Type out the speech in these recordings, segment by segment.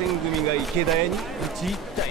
新選組が池田屋に打ち入った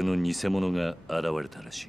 俺の偽物が現れたらしい。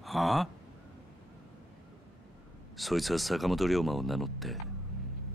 はあ？そいつは坂本龍馬を名乗って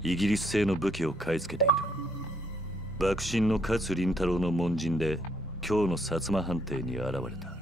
イギリス製の武器を買い付けている。幕臣の勝林太郎の門人で今日の薩摩藩邸に現れた。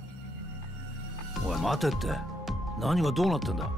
おい待てって。何がどうなってんだ？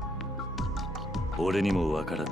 俺にもわからね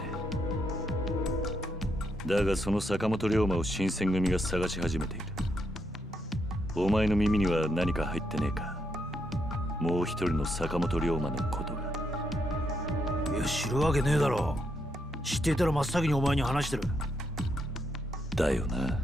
え。だがその坂本龍馬を新選組が探し始めているお前の耳には何か入ってねえか。もう一人の坂本龍馬のことが。いや知るわけねえだろ。知っていたら真っ先にお前に話してる。だよな。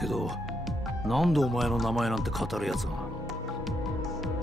けどなんでお前の名前なんて語るやつが。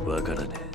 わからねえ。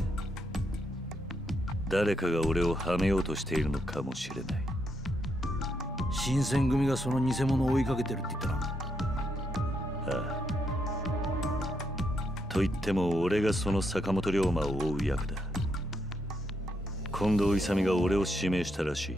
誰かが俺をはめようとしているのかもしれない。新選組がその偽物を追いかけてるって言ったな。ああっても俺がその坂本龍馬を追う役だ。近藤勇が俺を指名したらし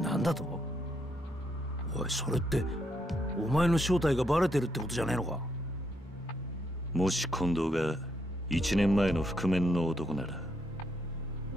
い。なんだと？おいそれってお前の正体がバレてるってことじゃねえのか？もし近藤が1年前の覆面の男なら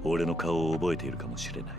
俺の顔を覚えているかもしれない。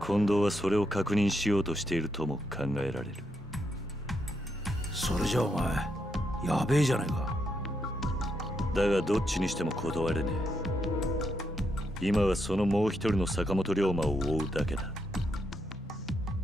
近藤はそれを確認しようとしているとも考えられる。それじゃお前やべえじゃないか。だがどっちにしても断れねえ。今はそのもう一人の坂本龍馬を追うだけだ。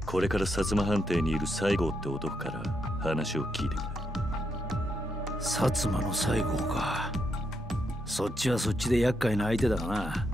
これから薩摩藩邸にいる西郷って男から話を聞いてくれ。薩摩の西郷か。そっちはそっちで厄介な相手だがな。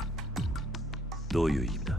どういう意味だ？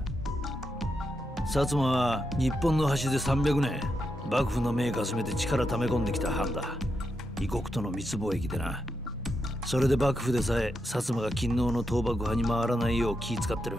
薩摩は日本の端で300年幕府の命かすめて力溜め込んできた藩だ異国との密貿易でな。それで幕府でさえ薩摩が勤王の倒幕派に回らないよう気使ってる。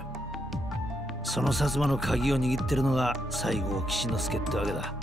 その薩摩の鍵を握ってるのが西郷岸之助ってわけだ。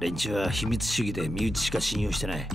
連中は秘密主義で身内しか信用してない。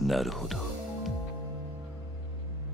なるほど。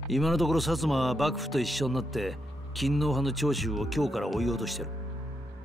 今のところ薩摩は幕府と一緒になって勤王派の長州を今日から追いようとしてる。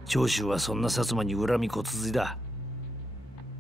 長州はそんな薩摩に恨み骨髄だ。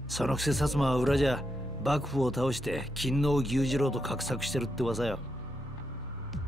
そのくせ薩摩は裏じゃ幕府を倒して勤王牛次郎と画策してるって噂よ。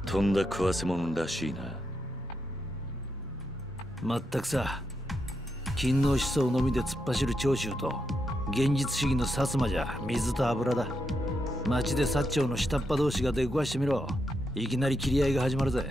とんだ食わせ者らしいな。まったくさ勤王思想のみで突っ走る長州と現実主義の薩摩じゃ水と油だ。町で薩長の下っ端同士が出くわしてみろ。いきなり切り合いが始まるぜ。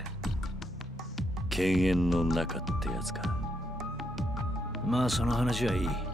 犬猿の中ってやつか。まあその話はいい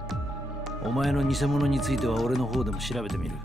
お前の偽物については俺の方でも調べてみる。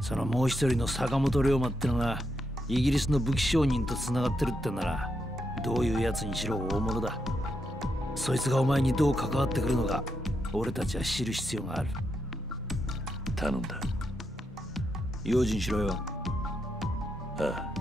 そのもう一人の坂本龍馬ってのがイギリスの武器商人と繋がってるってならどういうやつにしろ大物だ。そいつがお前にどう関わってくるのか俺たちは知る必要がある。頼んだ。用心しろよ。ああ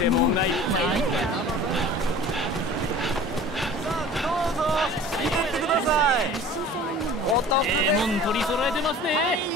セモンがい。っぱいさあどうぞ。見てってください。ええもん取り揃えてますね。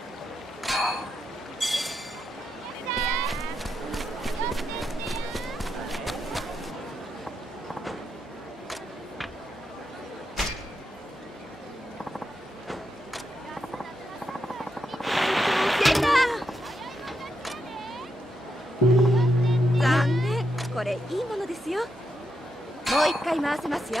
回回せますよ。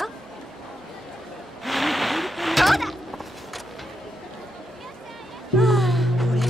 そうだ？ああこれ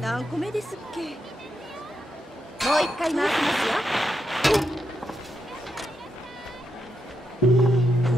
何個目ですっけ？もう一回回せますよ。こ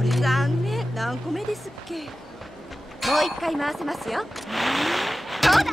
れ残念。何個目ですっけ？もう一回回せますよ。そうだ？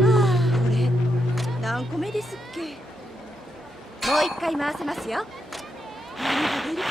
ああこれ何個目ですっけ？もう一回回せますよ。何が出るか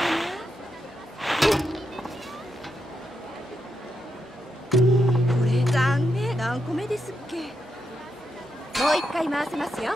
な?これ残念。何個目ですっけ?もう一回回せますよ。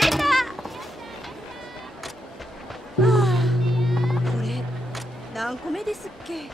出た。ああこれ何個目ですっけ?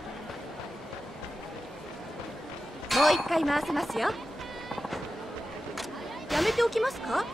もう一回回せますよ。やめておきますか？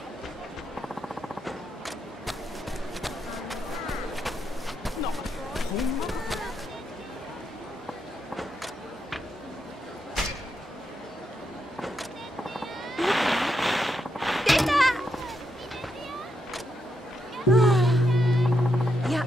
いや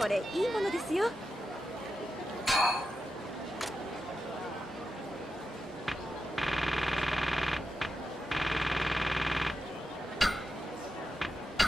これいいものですよ。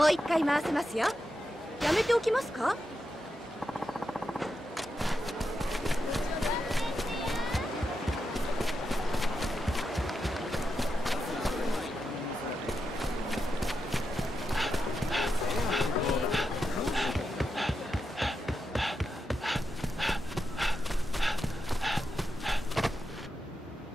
もう一回回せますよ。やめておきますか？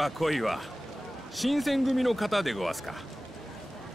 は恋は新選組の方でごわすか。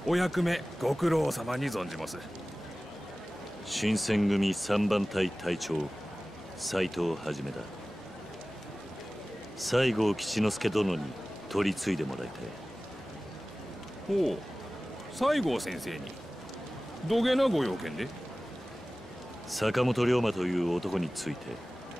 お役目ご苦労様に存じます。新選組三番隊隊長斎藤はじめだ。西郷吉之助殿に取り継いでもらいたい。ほう西郷先生に。どげなご用件で？坂本龍馬という男について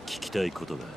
聞きたいことがある。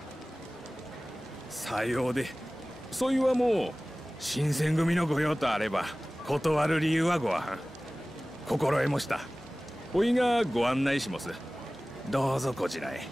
さようでそいはもう新選組の御用とあれば断る理由はごわはん心得もした。おいがご案内します。どうぞこちらへ。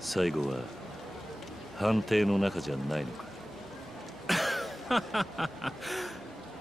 最後は判定の中じゃないのか。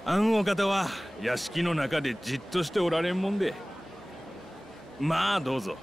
あんお方は屋敷の中でじっとしておられんもんでまあどうぞ。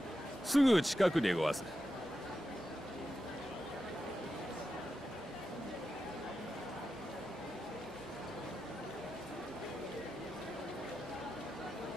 すぐ近くでごわす。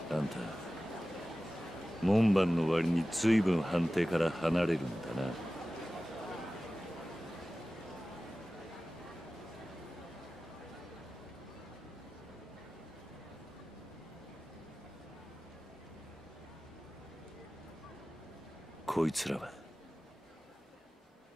あんた門番の割に随分判定から離れるんだな。こいつらは。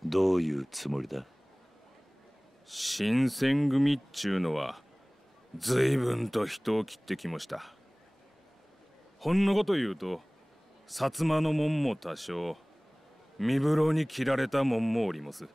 どういうつもりだ？新選組っちゅうのは随分と人を切ってきました。ほんのこと言うと薩摩の門も多少身風呂に切られた門もおります。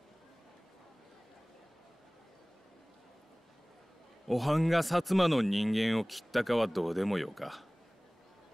おはんが薩摩の人間を切ったかはどうでもよか。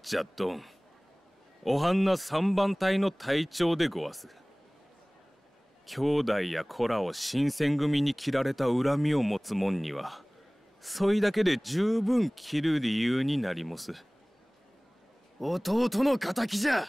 じゃっどん。おはんな三番隊の隊長でごわす。兄弟や子らを新選組に切られた恨みを持つ者にはそいだけで十分切る理由になります。弟の敵じゃ。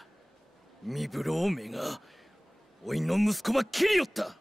身風呂めがおいの息子ば切りよった。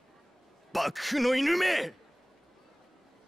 幕府の犬め。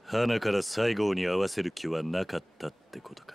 花から西郷に合わせる気はなかったってことか。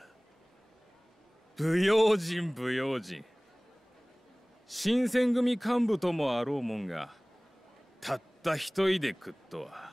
不用心不用心新選組幹部ともあろうもんがたった一人で食っとは。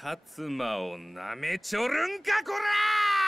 薩摩をなめちょるんかこら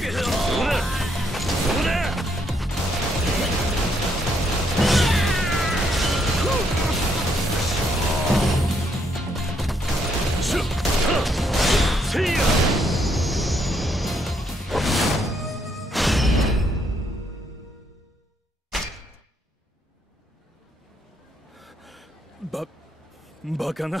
バカな。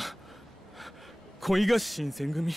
恋が新選組。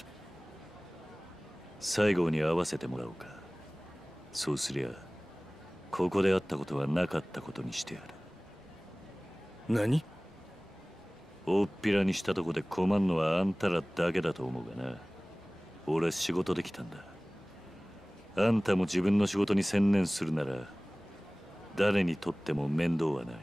西郷に会わせてもらおうか。そうすりゃここで会ったことはなかったことにしてやる。何？大っぴらにしたとこで困んのはあんたらだけだと思うがな。俺は仕事できたんだ。あんたも自分の仕事に専念するなら誰にとっても面倒はない。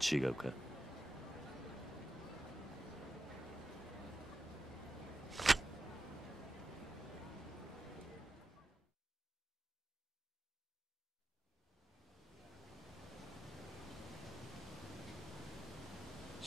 違うか？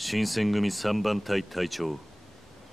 新選組三番隊隊長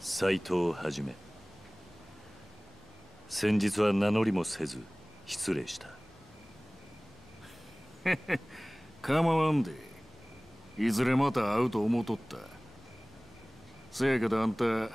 斎藤はじめ。先日は名乗りもせず失礼した。構わんで。いずれまた会うと思うとった。せやけどあんたあ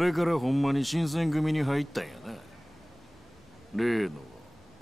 れからほんまに新選組に入ったんやな。例の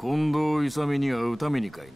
近藤勇に会うためにかいな。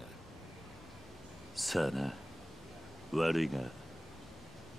さあな。悪いが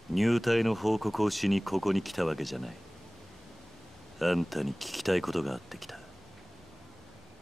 入隊の報告をしにここに来たわけじゃない。あんたに聞きたいことがあってきた。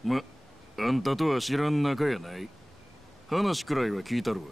まあんたとは知らん仲やない。話くらいは聞いたるわ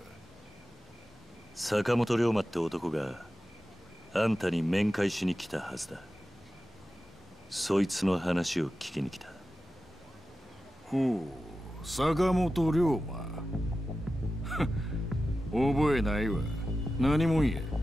坂本龍馬って男があんたに面会しに来たはずだ。そいつの話を聞きに来た。ほう坂本龍馬。覚えないわ。何も言え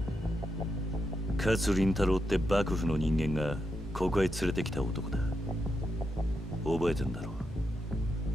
勝林太郎って幕府の人間がここへ連れてきた男だ。覚えてんだろう。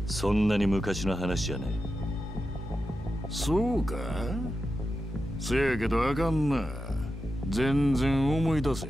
そんなに昔の話じゃねえ。そうか？せやけどあかんな。全然思い出せ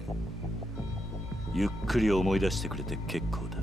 ゆっくり思い出してくれて結構だ。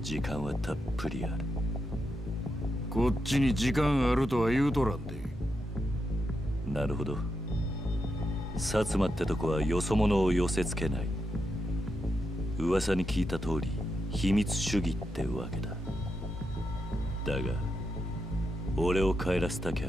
時間はたっぷりある。こっちに時間あるとは言うとらんで。なるほど薩摩ってとこはよそ者を寄せつけない。噂に聞いた通り秘密主義ってわけだ。だが俺を帰らせたきゃ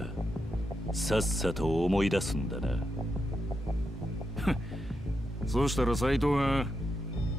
さっさと思い出すんだな。そしたら斎藤が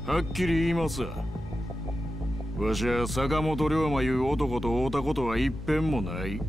はっきり言います。わわしは坂本龍馬いう男と会うたことは一遍もない。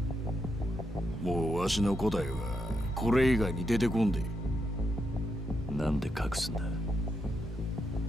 もうわしの答えはこれ以外に出てこんで。なんで隠すんだ？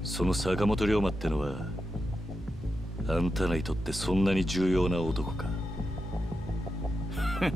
その坂本龍馬ってのはあんたらにとってそんなに重要な男か？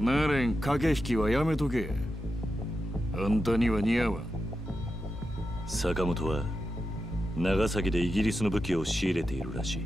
なれん駆け引きはやめとけ。あんたには似合わん。坂本は長崎でイギリスの武器を仕入れているらしい。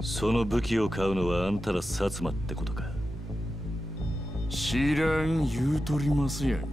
その武器を買うのはあんたら薩摩ってことか？知らん言うとりますやん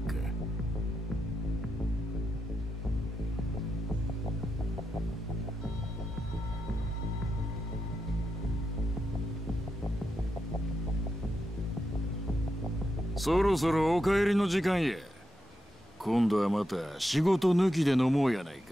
そろそろお帰りの時間や。今度はまた仕事抜きで飲もうやないか。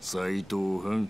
斎藤藩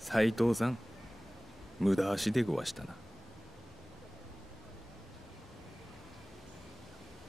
斎藤さん無駄足でごわしたな。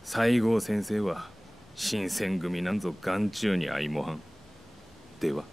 西郷先生は新選組なんぞ眼中に相模藩。では。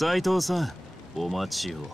斉藤さんお待ちを。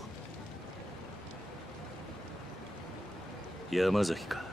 山崎か。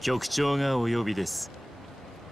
局長がお呼びです。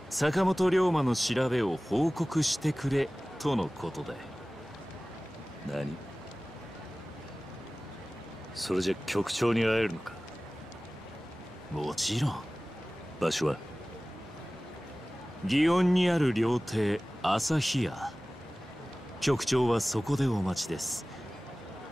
坂本龍馬の調べを報告してくれとのことで。何？それじゃ局長に会えるのか？もちろん。場所は？祇園にある料亭朝日屋局長はそこでお待ちです。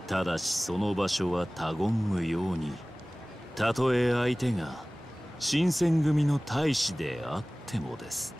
ただしその場所は他言無用にたとえ相手が新選組の大使であってもです。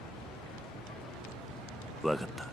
分かった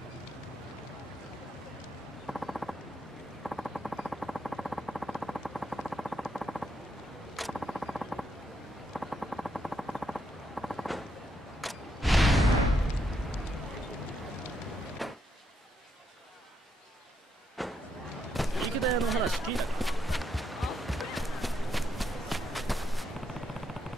池田屋の話聞いたか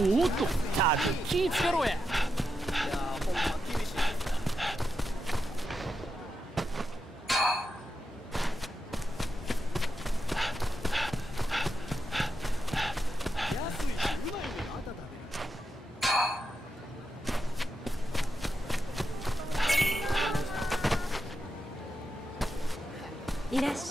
おっとたく気ぃつけろや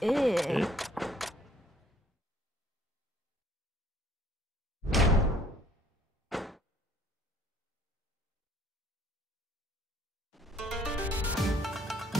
ええ。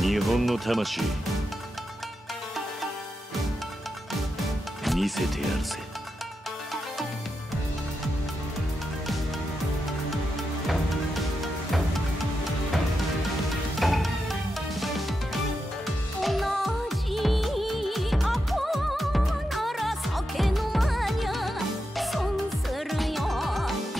日本の魂見せてやるぜ。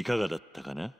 いかがだったかな？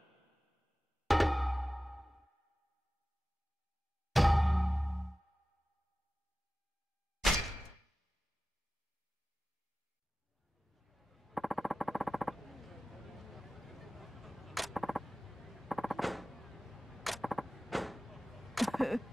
フフ。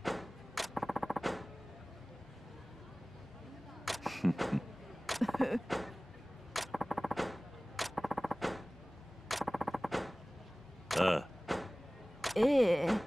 ええ。